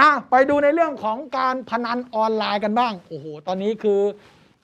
อะไปดูในเรื่องของการพนันออนไลน์กันบ้างโอ้โหตอนนี้คือ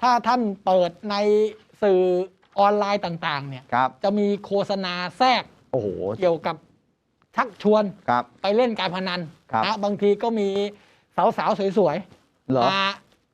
ถ้าท่านเปิดในสื่อออนไลน์ต่างๆ เนี่ย ครับ จะมีโฆษณาแทรกโอ้โห เกี่ยวกับชักชวนครับ ไปเล่นการพนันครับ นะบางทีก็มีสาวๆสวยเหรอๆมา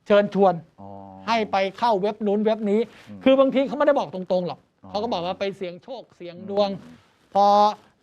เชิญชวนอ๋อ ให้ไปเข้าเว็บนู้นเว็บนี้ อืมคือบางทีเขาไม่ได้บอกตรงๆหรอกอ๋อ เขาก็บอกว่าไปเสี่ยงโชคเสี่ยงดวง พอ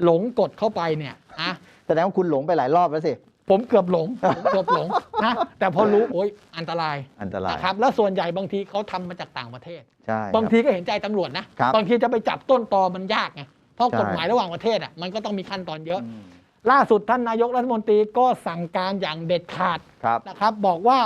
หลงกดเข้าไปเนี่ยอะแสดงว่าคุณหลงไปหลายรอบแล้วสิ ผมเกือบหลงผมเกือบหลงนะแต่พอรู้โอ๊ยอันตรายอันตรายนะครับแล้วส่วนใหญ่บางทีเขาทำมาจากต่างประเทศ ใช่ บางครับทีก็เห็นใจตำรวจนะครับบางทีจะไปจับต้นตอมันยากไงเพราะใช่กฎหมายระหว่างประเทศอะมันก็ต้องมีขั้นตอนเยอะอืมล่าสุดท่านนายกรัฐมนตรีก็สั่งการอย่างเด็ดขาดครับนะครับ บอกว่า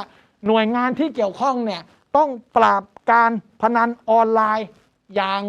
หน่วยงานที่เกี่ยวข้องเนี่ยต้องปราบการพนันออนไลน์อย่าง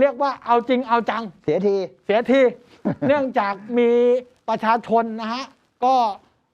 เรียกว่าเอาจริงเอาจัง เสียที เสียที เนื่องจากมีประชาชนนะฮะ ก็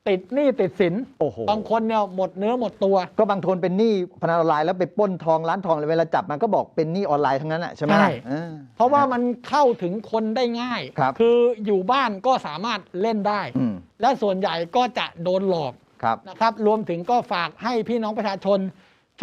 ติดหนี้ติดสินโอ้โหบางคนเนี่ยหมดเนื้อหมดตัว ก็บางทนเป็นหนี้พนันออนไลน์แล้วไปปล้นทองร้านทองเลยเวลาจับมันก็บอกเป็นหนี้ออนไลน์ทั้งนั้นแหละใช่ไหมล่ะใช่ออเพราะว่ามันเข้าถึงคนได้ง่ายครับ ออยู่บ้านก็สามารถเล่นได้ อืมและส่วนใหญ่ก็จะโดนหลอกครับนะครับ รวมถึงก็ฝากให้พี่น้องประชาชน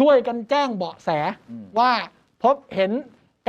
ช่วยกันแจ้งเบาะแส อืม ว่าพบเห็น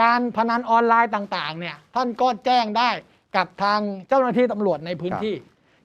การพนันออนไลน์ต่างๆเนี่ยท่านก็แจ้งได้กับทางเจ้าหน้าที่ตำรวจในพื้นที่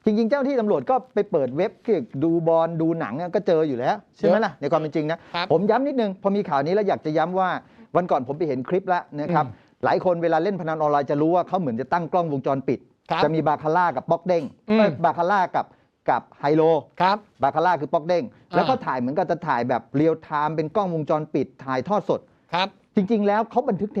จริง ๆ เจ้าหน้าที่ตำรวจก็ไปเปิดเว็บที่ดูบอลดูหนังอะก็เจออยู่แล้ว ใช่ไหมล่ะในความเป็นจริงนะครับ ผมย้ำนิดนึง พอมีข่าวนี้แล้วอยากจะย้ำว่าวันก่อนผมไปเห็นคลิปแล้วนะครับอืมหลายคนเวลาเล่นพนันออนไลน์จะรู้ว่าเขาเหมือนจะตั้งกล้องวงจรปิด ครับจะมีบาคาร่ากับป๊อกเด้งอืม เอ้ยบาคาร่ากับกับไฮโล ครับ บาคาร่าคือป๊อกเด้ง อ่า แล้วก็ถ่ายเหมือนกับจะถ่ายแบบเรียลไทม์เป็นกล้องวงจรปิดถ่ายทอดสด ครับ จริง ๆ แล้วเขาบันทึกเท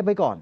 ปไว้ก่อน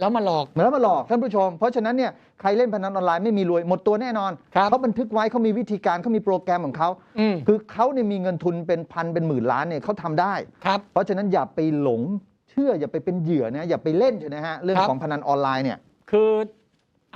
แล้วมาหลอกเหมือนแล้วมาหลอกท่านผู้ชม เพราะฉะนั้นเนี่ยใครเล่นพนันออนไลน์ไม่มีรวยหมดตัวแน่นอนครับเขาบันทึกไว้เขามีวิธีการเขามีโปรแกรมของเขาอืม คือเขาเนี่ยมีเงินทุนเป็นพันเป็นหมื่นล้านเนี่ยเขาทำได้ ครับ เพราะฉะนั้นอย่าไปหลงเชื่ออย่าไปเป็นเหยื่อนะอย่าไปเล่นเถอะนะฮะเรื่องครับ ของพนันออนไลน์เนี่ยคือ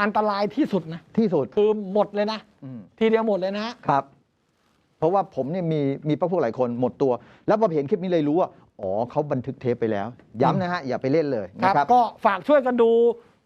อันตรายที่สุดนะ ที่สุดคือหมดเลยนะ อืม ทีเดียวหมดเลยนะฮะครับ เพราะว่าผมเนี่ยมีมีพวกพวกหลายคนหมดตัว แล้วพอเห็นคลิปนี้เลยรู้ว่า อ๋อเขาบันทึกเทปไปแล้ว ย้ำนะฮะ อย่าไปเล่นเลยครับนะครับ ก็ฝากช่วยกันดู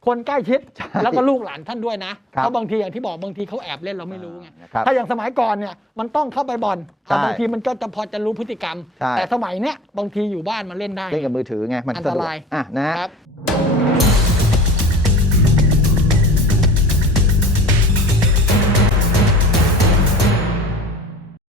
คนใกล้ชิด ใช่แล้วก็ลูกหลานท่านด้วยนะครับ เพราะบางทีอย่างที่บอกบางทีเขาแอบเล่นเราไม่รู้ไง นะครับ ถ้าอย่างสมัยก่อนเนี่ยมันต้องเข้าไปบ่อนใช่บางทีมันก็จะพอจะรู้พฤติกรรม ใช่ แต่สมัยเนี้ยบางทีอยู่บ้านมันเล่นได้ เล่นกับมือถือไง มันอันสะตดวกรายอะนะฮะ ครับ